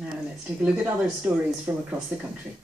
Now let's take a look at other stories from across the country.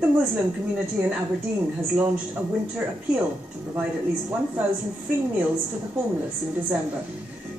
The Muslim community in Aberdeen has launched a winter appeal to provide at least 1,000 free meals to the homeless in December.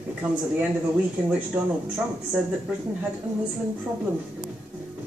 It comes at the end of a week in which Donald Trump said that Britain had a Muslim problem.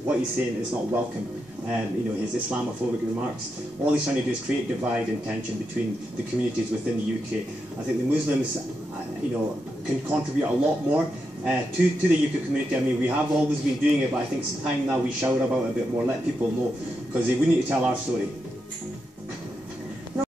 What he's saying is not welcome. Um, you know, his Islamophobic remarks. All he's trying to do is create divide and tension between the communities within the UK. I think the Muslims, uh, you know, can contribute a lot more uh, to, to the UK community. I mean, we have always been doing it, but I think it's time now we shout about it a bit more, let people know, because we need to tell our story.